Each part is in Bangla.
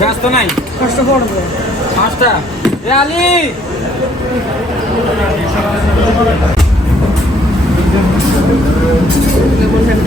ব্যস্ত নাই? পাঁচটা। এ আলি!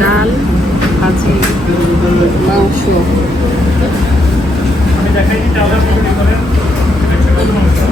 ডাল ভাজি মাংস।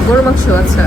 গরু মাংস আচ্ছা।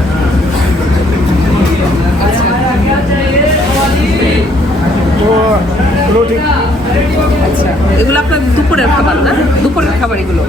রুটি। আচ্ছা এগুলো আপনার দুপুরের খাবার না? দুপুরের খাবার এগুলো?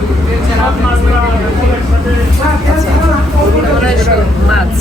আচ্ছা মাছ।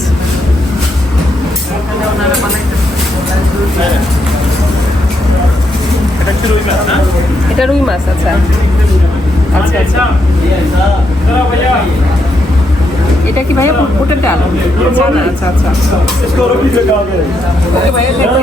এটা রুই মাছ আচ্ছা। আচ্ছা আচ্ছা। এটা কি ভাইয়া বুটের ডাল? চানা আচ্ছা। আচ্ছা ওকে ভাইয়া দেখি।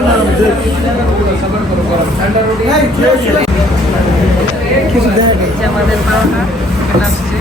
কিছু দেয় এই যে আমাদের বারোটা এখানে আসছে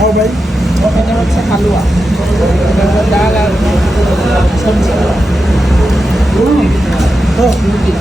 ও ভাই এটা হচ্ছে হালুয়া এটা হচ্ছে ডাল আর সবজি ও রুটি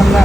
আমরা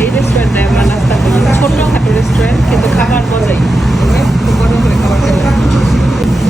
এই রেস্টুরেন্টে আমরা নাস্তা করি ছোট্ট খাটো রেস্টুরেন্ট কিন্তু খাবার মজাই আমরা খুব বড় করে খাবার খাই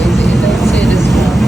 এই যে এটা হচ্ছে এই রেস্টুরেন্ট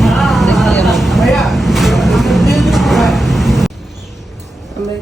দেখি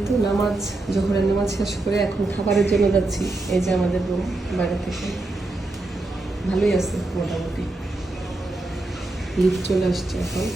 একটু নামাজ, জোহরের নামাজ শেষ করে এখন খাবারের জন্য যাচ্ছি, এই যে আমাদের রুম বাইরে থেকে। ভালোই আছে মোটামুটি। লিফট চলে আসছে এখন।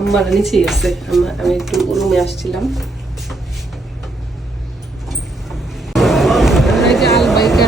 আমার নিচেই আছে। আমি একটু রুমে আসছিলাম।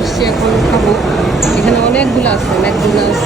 আসছি, এখন খাব। এখানে অনেকগুলো আছে, ম্যাকডোনাল্ডস।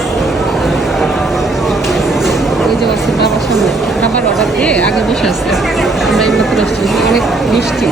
যে আছে বাবার সামনে। খাবার অর্ডার দিয়ে আগে বসে আছে। আমরা এই আসছি অনেক মিষ্টি।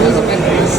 যে McDonald's।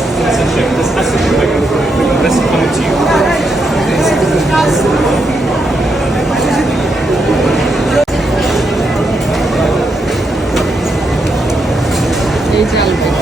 এই যে আলবেট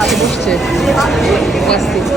এই পাশে বসছে প্লাস্টিক তো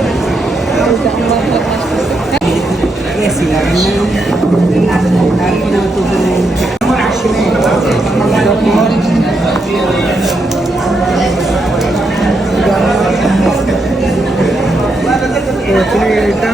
তুমি এটা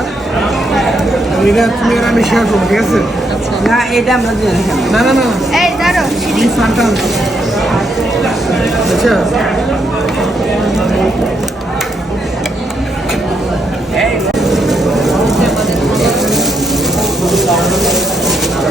এটা তুমি আর আমি শেয়ার করব ঠিক আছে আচ্ছা না এটা আমরা দিয়ে রাখলাম না না না না এই দাঁড়ো আমি ফান্টা আনছি আচ্ছা।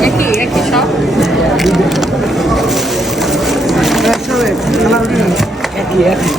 একই একই সব? একই একই।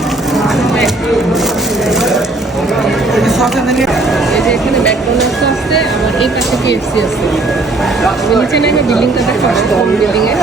এখানে ম্যাকডোনাল্ডস আছে আমার এই পাশে কেএফসি আছে। নিচে নেমে বিল্ডিংটা দেখাবো বিল্ডিং এ।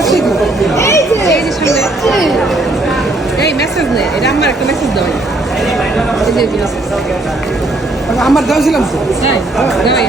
এই মেসেজ নে? এটা আমার একটা মেসেজ দাও। এই যে এগুলো। আমার দেওয়া ছিলাম তো তাই দাঁড়াই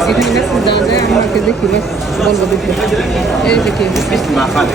এখানে মেসেজ দেওয়া যায় আমাকে দেখি মেসেজ বলব দেখি। এই আমার আমার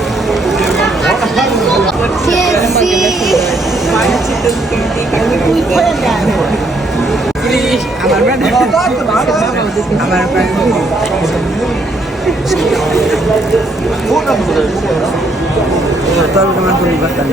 طالب كمان كل البحث عن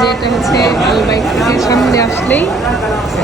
যে এটা হচ্ছে আলবাইক থেকে সামনে আসলেই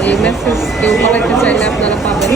এই মেসেজ কেউ করাইতে চাইলে আপনারা পাবেন।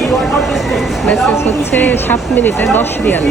মেসেজ হচ্ছে সাত মিনিটে দশ রিয়াল।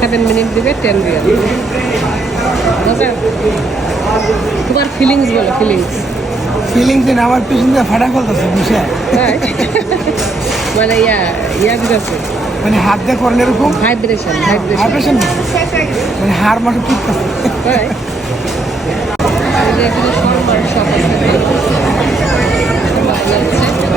সেভেন মিনিট দিবে টেন রিয়াল? তোমার ফিলিংস বলো ফিলিংস ফিলিং দিন আমার পিছন দিয়ে ফাটা ফেলতেছে বুঝে মানে ইয়া ইয়া দিতেছে। মানে হাত দিয়ে করেন এরকম? ভাইব্রেশন ভাইব্রেশন হয়ে মানে হাড় মাঠে এই যে এখানে শপ আছে।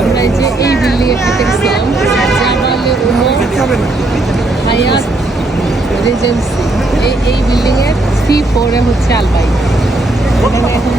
আমরা যে এই বিল্ডিং এ টিকে গেছিলাম হবে হায়াত, রিজেন্সি, এই এই বিল্ডিংয়ের সি ফোরে হচ্ছে আলবাই।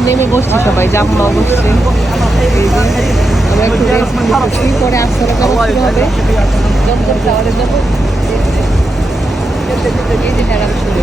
নেমে বসছি সবাই জাম্মা বসছে। আমরা একটু রেস্ট নিতেছি পরে আসরে হবে? জমজম টাওয়ারে যাব এই যে হেরাম শুরু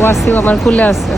ওয়াসিও আমার খুলে আছে।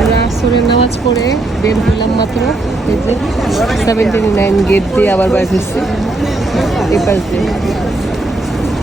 আমরা আসরের নামাজ পড়ে বের হলাম মাত্র সেভেন্টি নাইন গেট দিয়ে আবার বাইর হচ্ছে। এই পাশ। দিয়ে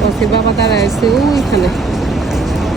ওকে বাবা দাঁড়ায় আছে ওইখানে।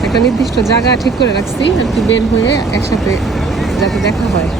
একটা নির্দিষ্ট জায়গা ঠিক করে রাখছি আর কি বের হয়ে একসাথে যাতে দেখা হয়।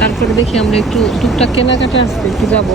তারপরে দেখি আমরা একটু টুকটাক কেনাকাটা আসতে একটু যাব।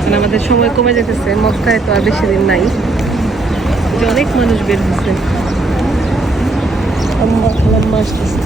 কারণ আমাদের সময় কমে যেতেছে মক্কায় তো আর বেশি দিন নাই। অনেক মানুষ বের হচ্ছে আসতেছে।